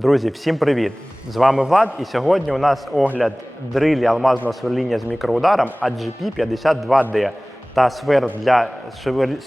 Друзі, всім привіт! З вами Влад, і сьогодні у нас огляд дрилі алмазного сверління з мікроударом AGP52D та сверл для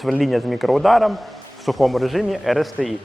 сверління з мікроударом в сухому режимі RSTX.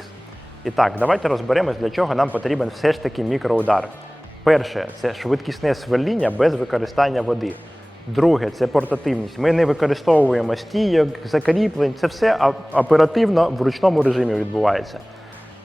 І так, давайте розберемось, для чого нам потрібен все ж таки мікроудар. Перше це швидкісне сверління без використання води. Друге це портативність. Ми не використовуємо стійок, закріплень. Це все оперативно в ручному режимі відбувається.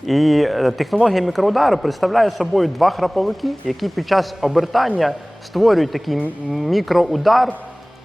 І е, технологія мікроудару представляє собою два храповики, які під час обертання створюють такий мікроудар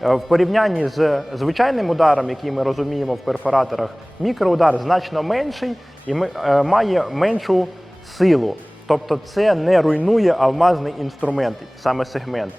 Е, в порівнянні з звичайним ударом, який ми розуміємо в перфораторах. Мікроудар значно менший і е, має меншу силу. Тобто це не руйнує алмазний інструмент, саме сегмент.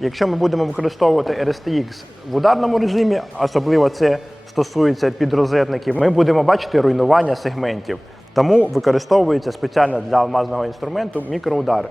Якщо ми будемо використовувати RSTX в ударному режимі, особливо це стосується підрозетників, ми будемо бачити руйнування сегментів. Тому використовується спеціально для алмазного інструменту мікроудар.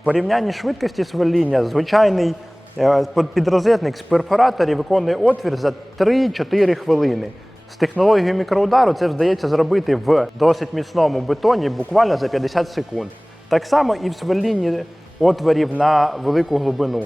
В порівнянні швидкості сверління звичайний е, підрозетник з перфораторів виконує отвір за 3-4 хвилини. З технологією мікроудару це вдається зробити в досить міцному бетоні буквально за 50 секунд. Так само і в сверлінні отворів на велику глибину.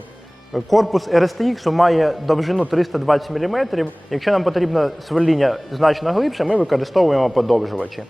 Корпус RSTX має довжину 320 мм. Якщо нам потрібно сверління значно глибше, ми використовуємо подовжувачі.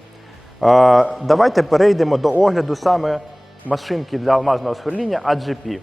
Давайте перейдемо до огляду саме машинки для алмазного сверління AGP.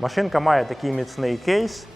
Машинка має такий міцний кейс.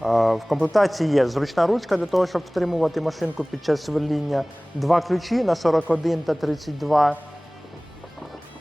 В комплектації є зручна ручка для того, щоб втримувати машинку під час сверління, два ключі на 41 та 32.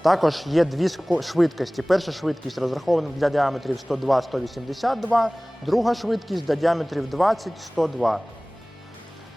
Також є дві швидкості. Перша швидкість розрахована для діаметрів 102-182, друга швидкість для діаметрів 20-102.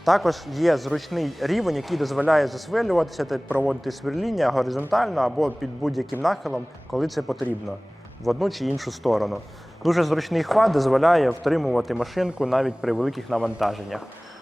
Також є зручний рівень, який дозволяє засверлюватися та проводити сверління горизонтально або під будь-яким нахилом, коли це потрібно, в одну чи іншу сторону. Дуже зручний хват дозволяє втримувати машинку навіть при великих навантаженнях.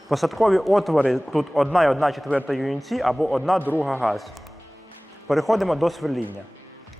Посадкові отвори тут 1,1 четверта UNC або 1 друга газ. Переходимо до сверління.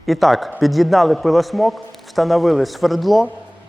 І так, під'єднали пилосмок, встановили свердло,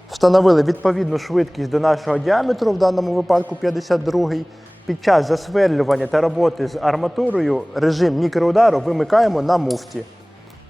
встановили відповідну швидкість до нашого діаметру, в даному випадку 52-й. Під час засверлювання та роботи з арматурою режим мікроудару вимикаємо на муфті.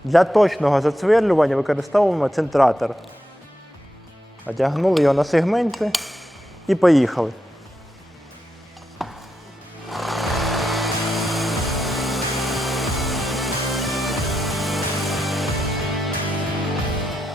Для точного засверлювання використовуємо центратор. Одягнули його на сегменти і поїхали.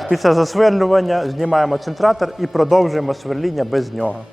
Після засверлювання знімаємо центратор і продовжуємо сверління без нього.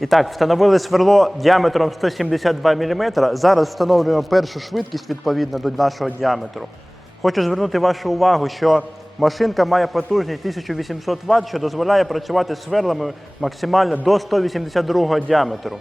І так, встановили сверло діаметром 172 мм. Зараз встановлюємо першу швидкість відповідно до нашого діаметру. Хочу звернути вашу увагу, що машинка має потужність 1800 Вт, що дозволяє працювати сверлами максимально до 182 діаметру.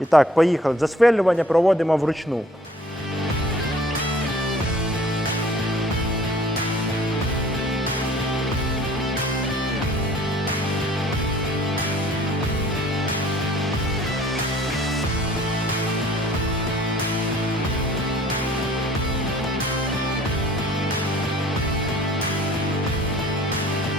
І так, поїхали. Засверлювання проводимо вручну.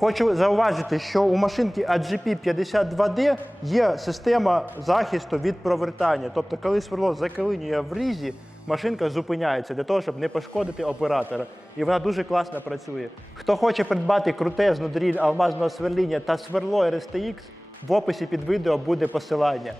Хочу зауважити, що у машинки AGP52D є система захисту від провертання. Тобто, коли сверло закилинює в різі, машинка зупиняється для того, щоб не пошкодити оператора. І вона дуже класно працює. Хто хоче придбати крутезну дріль алмазного сверління та сверло RSTX, в описі під відео буде посилання.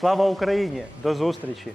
Слава Україні! До зустрічі!